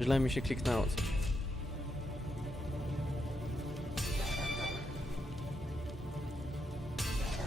Źle mi się kliknęło coś.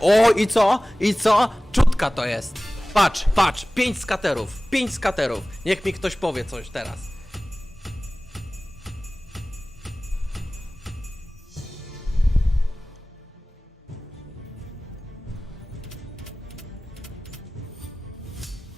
O, i co? I co? Czutka to jest. Patrz, patrz, pięć skaterów, pięć skaterów. Niech mi ktoś powie coś teraz.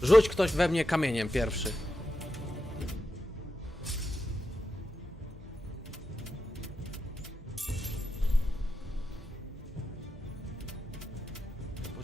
Rzuć ktoś we mnie kamieniem pierwszy.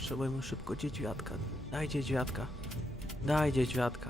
Potrzebujemy szybko dzieciątka. Daj dzieciątka. Daj dzieciątka.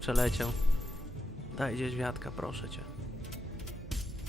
Przeleciał. Daj dzieciątka, proszę cię.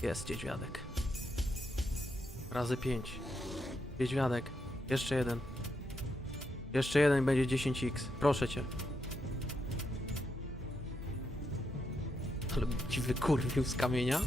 Jest dzieciątek. Razy pięć. Dzieciątek. Jeszcze jeden. Jeszcze jeden będzie 10x. Proszę cię. Ale ci wykurwił z kamienia?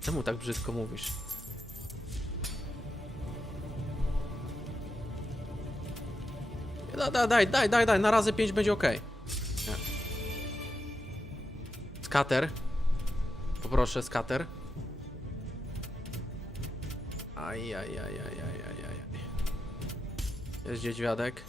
Czemu tak brzydko mówisz? Da, da, daj, daj, daj, daj, na razy 5 będzie ok. Skater. Poproszę skater. Aj, aj, aj, aj, aj, aj, aj. Jest dziedźwiadek.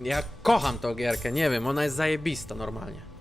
Ja kocham tą gierkę, nie wiem, ona jest zajebista normalnie.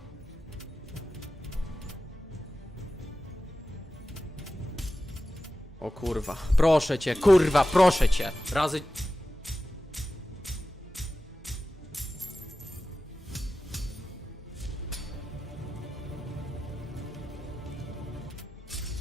O kurwa, proszę cię, kurwa, proszę cię. Razy...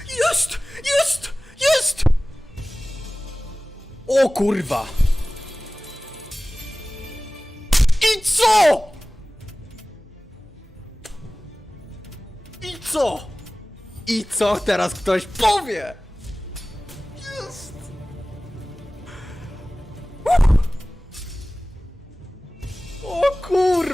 Jest! Jest! Jest! O kurwa! I co? I co? I co teraz ktoś powie?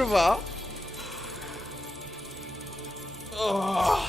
Kurwa! Oh.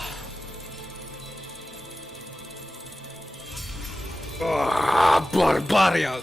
Oh, barbarian!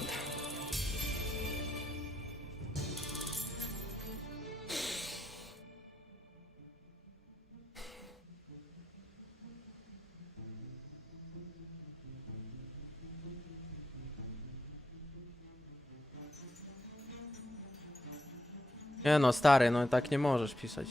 Nie no, stary, no tak nie możesz pisać.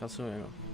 Kasuję go.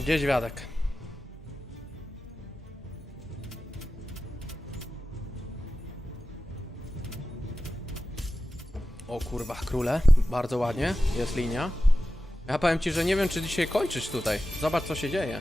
Gdzie dziadek? O kurwa, króle. Bardzo ładnie. Jest linia. Ja powiem ci, że nie wiem, czy dzisiaj kończyć tutaj. Zobacz, co się dzieje.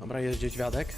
Dobra, jest dziadek.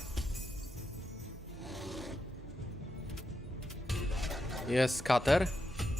Jest skater.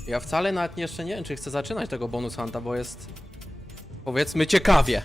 Ja wcale nawet jeszcze nie wiem, czy chcę zaczynać tego bonus hunta, bo jest powiedzmy ciekawie.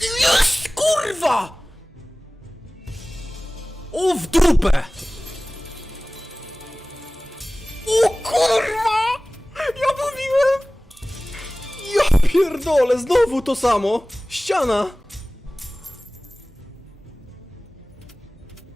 Jest kurwa! O w dupę! Pierdolę, znowu to samo! Ściana!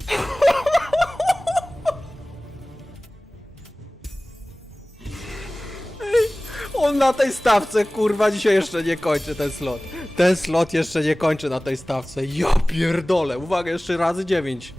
On na tej stawce, kurwa, dzisiaj jeszcze nie kończy ten slot. Ten slot jeszcze nie kończy na tej stawce. Ja pierdolę, uwaga, jeszcze razy 9.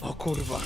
O kurwa.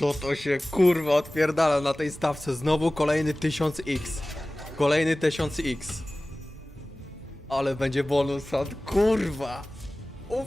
Co to się kurwa odpierdala na tej stawce? Znowu kolejny 1000x. Kolejny 1000x. Ale będzie bonus od kurwa.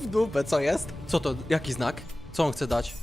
W dupę, co jest? Co to? Jaki znak? Co on chce dać?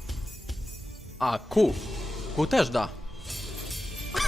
A, Q. Q też da.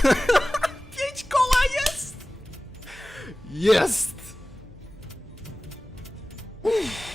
Pięć koła jest! Jest! Uff.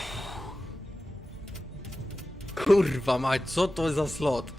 Kurwa mać, co to za slot?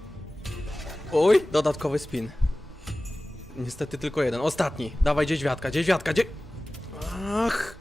Oj, dodatkowy spin. Niestety tylko jeden. Ostatni. Dawaj dziećwiadka, dziećwiadka, dzie... Ach.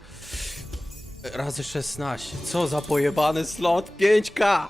Razy 16. Co za pojebany slot? 5k!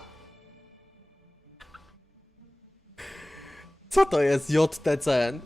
Co to jest JTCN?